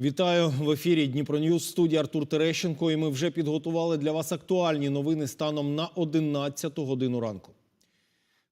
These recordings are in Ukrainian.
Вітаю в ефірі Дніпро Ньюз, студія Артур Терещенко. І ми вже підготували для вас актуальні новини станом на 11 годину ранку.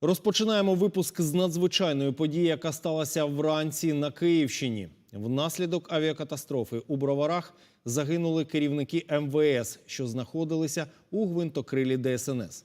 Розпочинаємо випуск з надзвичайної події, яка сталася вранці на Київщині. Внаслідок авіакатастрофи у Броварах загинули керівники МВС, що знаходилися у гвинтокрилі ДСНС.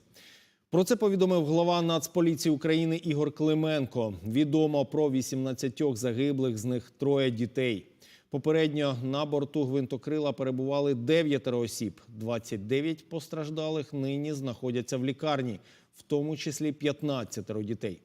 Про це повідомив глава Нацполіції України Ігор Клименко. Відомо про 18 загиблих, з них троє дітей. Попередньо на борту гвинтокрила перебували 9 осіб. 29 постраждалих нині знаходяться в лікарні, в тому числі 15 дітей.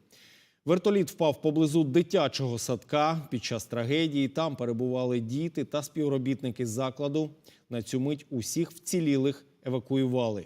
Вертоліт впав поблизу дитячого садка. Під час трагедії там перебували діти та співробітники закладу. На цю мить усіх вцілілих евакуювали.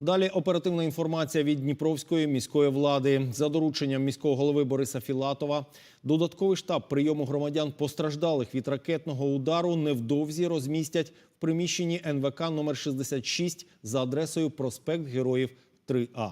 Далі оперативна інформація від Дніпровської міської влади. За дорученням міського голови Бориса Філатова, додатковий штаб прийому громадян постраждалих від ракетного удару невдовзі розмістять в приміщенні НВК номер 66 за адресою проспект Героїв 3А.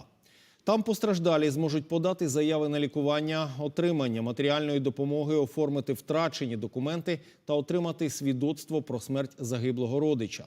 Там постраждалі зможуть подати заяви на лікування, отримання матеріальної допомоги, оформити втрачені документи та отримати свідоцтво про смерть загиблого родича.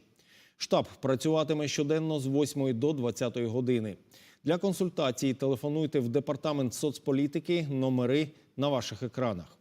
Штаб працюватиме щоденно з 8 до 20 години. Для консультації телефонуйте в департамент соцполітики. Номери на ваших екранах.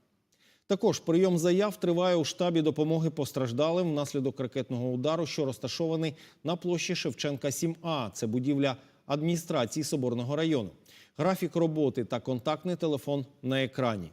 Також прийом заяв триває у штабі допомоги постраждалим внаслідок ракетного удару, що розташований на площі Шевченка 7А. Це будівля адміністрації Соборного району. Графік роботи та контактний телефон на екрані.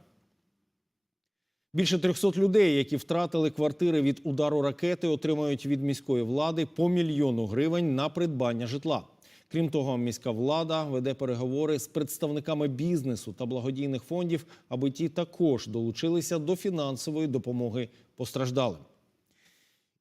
Більше 300 людей, які втратили квартири від удару ракети, отримають від міської влади по мільйону гривень на придбання житла. Крім того, міська влада веде переговори з представниками бізнесу та благодійних фондів, аби ті також долучилися до фінансової допомоги постраждалим.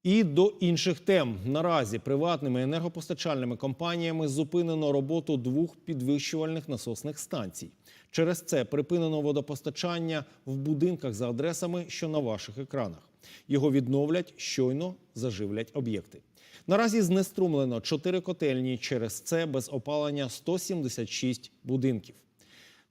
І до інших тем наразі приватними енергопостачальними компаніями зупинено роботу двох підвищувальних насосних станцій. Через це припинено водопостачання в будинках за адресами, що на ваших екранах. Його відновлять щойно заживлять об'єкти. Наразі знеструмлено чотири котельні. Через це без опалення 176 будинків.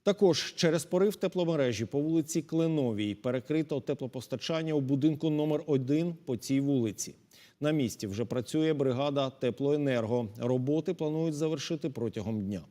Також через порив тепломережі по вулиці Кленовій перекрито теплопостачання у будинку номер 1 по цій вулиці. На місці вже працює бригада теплоенерго. Роботи планують завершити протягом дня.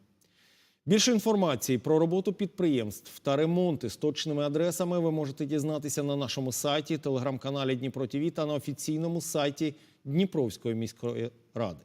Більше інформації про роботу підприємств та ремонти з точними адресами ви можете дізнатися на нашому сайті, телеграм-каналі Дніпро ТІВІ та на офіційному сайті Дніпровської міської ради.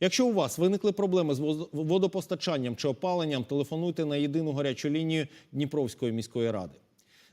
Якщо у вас виникли проблеми з водопостачанням чи опаленням, телефонуйте на єдину гарячу лінію Дніпровської міської ради.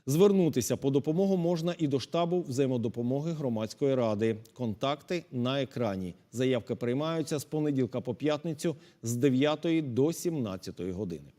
Звернутися по допомогу можна і до штабу взаємодопомоги громадської ради. Контакти на екрані. Заявки приймаються з понеділка по п'ятницю з 9 до 17 години.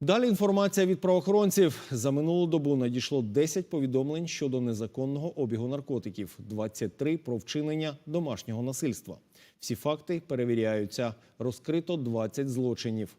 Далі інформація від правоохоронців. За минулу добу надійшло 10 повідомлень щодо незаконного обігу наркотиків, 23 про вчинення домашнього насильства. Всі факти перевіряються. Розкрито 20 злочинів.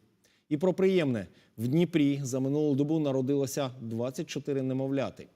І про приємне в Дніпрі за минулу добу народилося 24 немовляти.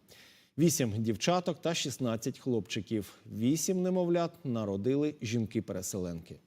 8 дівчаток та 16 хлопчиків. 8 немовлят народили жінки-переселенки.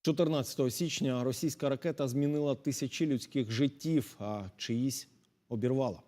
– 14 січня російська ракета змінила тисячі людських життів, а чиїсь обірвала.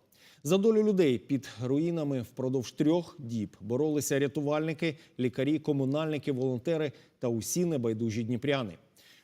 За долю людей під руїнами впродовж трьох діб боролися рятувальники, лікарі, комунальники, волонтери та усі небайдужі дніпряни.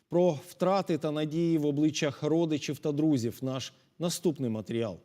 Про втрати та надії в обличчях родичів та друзів наш наступний матеріал.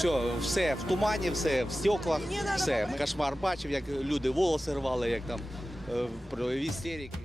Все, все в тумані, все в стеклах, все. Кошмар бачив, як люди волоси рвали, як там про істерики.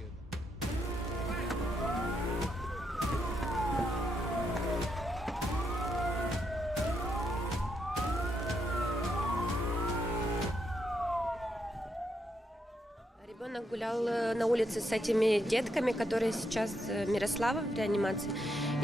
Ребенок гулял э, на улице с этими детками, которые сейчас э, Мирослава в реанимации,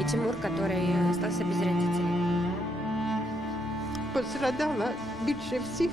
и Тимур, который э, остался без родителей пострадала більше всіх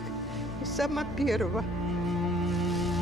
сама перша.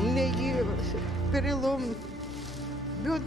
У неї перелом бедр.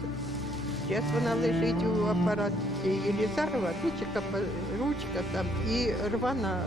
Зараз вона лежить у апараті Єлізарова, ручка, по- ручка там і рвана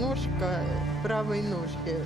ножка правої ножки, е,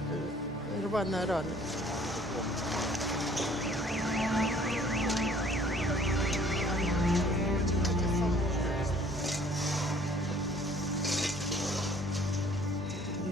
рвана рана.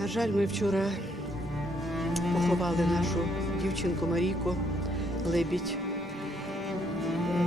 На жаль, ми вчора поховали нашу дівчинку Марійку Лебідь.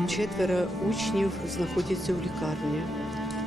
Четверо учнів знаходяться в лікарні.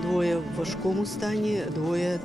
Двоє в важкому стані, двоє, е,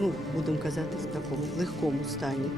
ну, будемо казати, в такому легкому стані.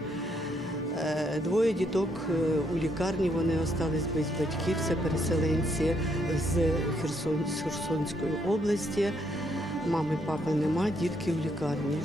Е, Двоє діток е, у лікарні, вони остались без батьків, це переселенці з, Херсон, з Херсонської області. Мами, папи нема, дітки в лікарні.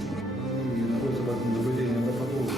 И находится под наблюдением патолога.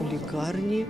у лікарні.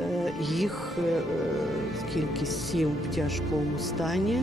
Е, Їх кількість скільки сім в тяжкому стані,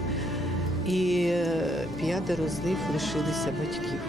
і е, п'ятеро з них лишилися батьків.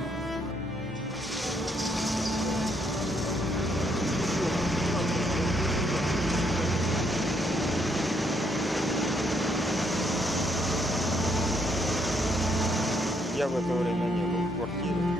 В это время не был в квартире.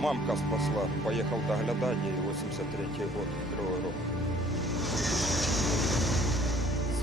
Мамка спасла, поехал доглядать, ей 83-й год, первый рок.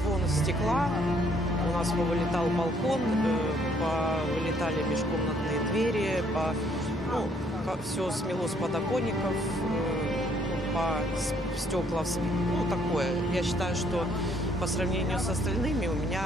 звон стекла. У нас вылетал балкон, э, вылетали межкомнатные двери, по, ну, все смело с подоконников, э, по стекла, ну такое. Я считаю, что по сравнению с остальными у меня,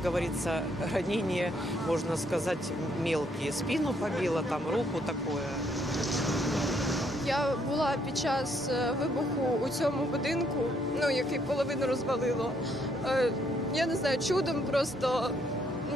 как говорится, ранения, можно сказать, мелкие. Спину побило, там руку такое. Я була під час е, вибуху у цьому будинку, ну який половину розвалило. Е, Я не знаю, чудом просто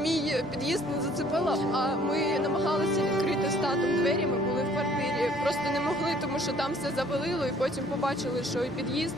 мій під'їзд не зацепило. А ми намагалися відкрити з татом двері. Ми були в квартирі, просто не могли, тому що там все завалило, і потім побачили, що і під'їзд,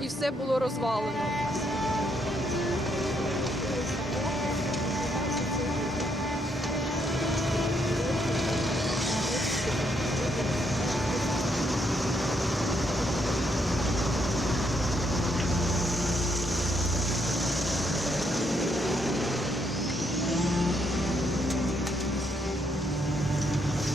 і, і все було розвалено.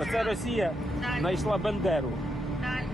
Оце Росія знайшла Бендеру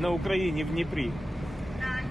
на Україні в Дніпрі,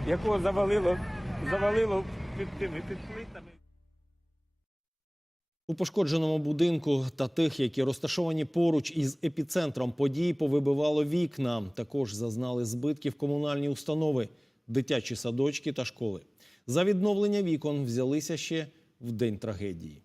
якого завалило, завалило під тими під плитами. У пошкодженому будинку та тих, які розташовані поруч із епіцентром подій, повибивало вікна. Також зазнали збитків комунальні установи, дитячі садочки та школи. За відновлення вікон взялися ще в день трагедії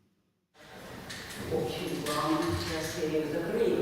общий план. Сейчас я ее.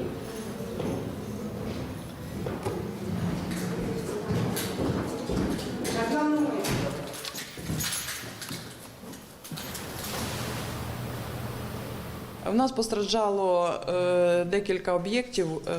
У нас постраждало е, декілька об'єктів е,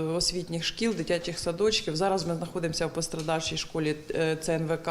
освітніх шкіл, дитячих садочків. Зараз ми знаходимося в пострадавшій школі е, ЦНВК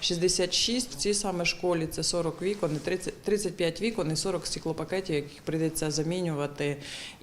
66. В цій саме школі це 40 вікон, і 30, 35 вікон і 40 стеклопакетів, яких прийдеться замінювати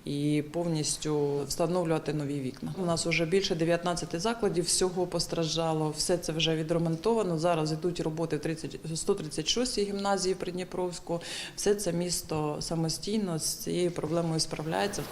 і повністю встановлювати нові вікна. У нас вже більше 19 закладів всього постраждало. Все це вже відремонтовано. Зараз йдуть роботи в 30, 136 гімназії Придніпровську. Все це місто самостійно з цією проблемою справляється.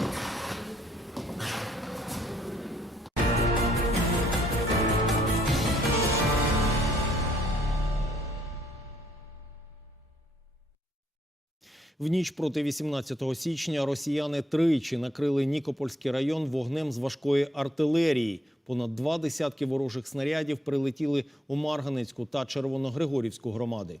В ніч проти 18 січня росіяни тричі накрили Нікопольський район вогнем з важкої артилерії. Понад два десятки ворожих снарядів прилетіли у Марганецьку та Червоногригорівську громади.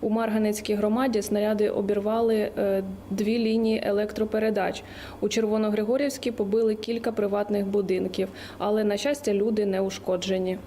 У Марганецькій громаді снаряди обірвали е, дві лінії електропередач. У Червоногригорівській побили кілька приватних будинків, але на щастя люди не ушкоджені.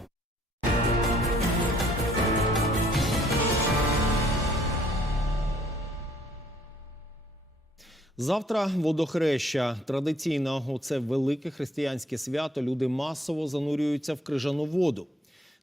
Завтра водохреща. Традиційно це велике християнське свято люди масово занурюються в крижану воду.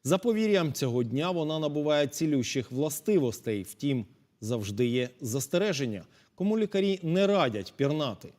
За повір'ям цього дня вона набуває цілющих властивостей. Втім, завжди є застереження, кому лікарі не радять пірнати.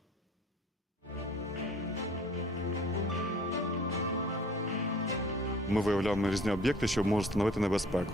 Ми виявляємо різні об'єкти, що можуть становити небезпеку.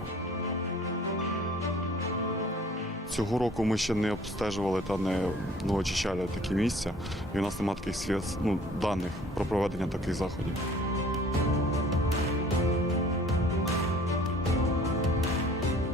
Цього року ми ще не обстежували та не ну, очищали такі місця, і у нас немає таких свід- ну, даних про проведення таких заходів.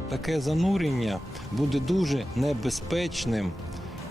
таке занурення буде дуже небезпечним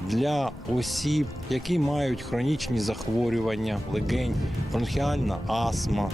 для осіб, які мають хронічні захворювання, легень, бронхіальна астма.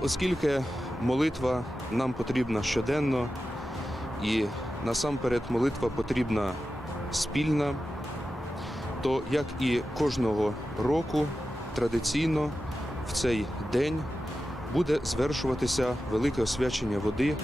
Оскільки молитва нам потрібна щоденно, і насамперед молитва потрібна спільна, то як і кожного року традиційно в цей день буде звершуватися велике освячення води.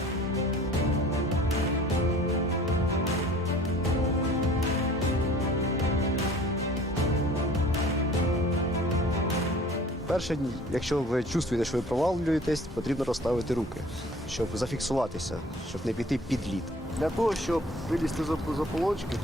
Перше, якщо ви чувствуєте, що ви провалюєтесь, потрібно розставити руки, щоб зафіксуватися, щоб не піти під лід. Для того, щоб вилізти з ополончики,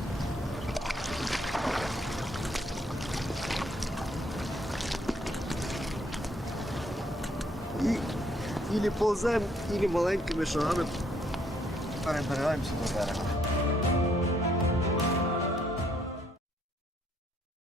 і полземо, ілі маленькими шагами перебираємося до берега.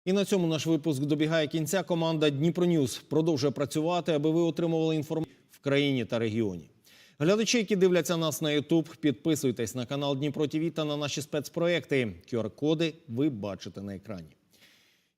І на цьому наш випуск добігає кінця. Команда Дніпро Ньюз продовжує працювати, аби ви отримували інформацію в країні та регіоні. Глядачі, які дивляться нас на Ютуб, підписуйтесь на канал Дніпро ТВ та на наші спецпроекти. QR-коди ви бачите на екрані.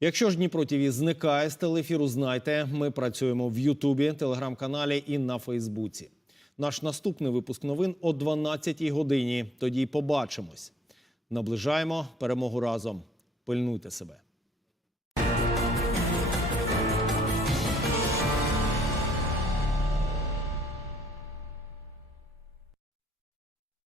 Якщо ж Дніпро ТВ зникає з телефіру, знайте, ми працюємо в Ютубі, телеграм-каналі і на Фейсбуці. Наш наступний випуск новин о 12-й годині. Тоді побачимось. Наближаємо перемогу разом. Пильнуйте себе.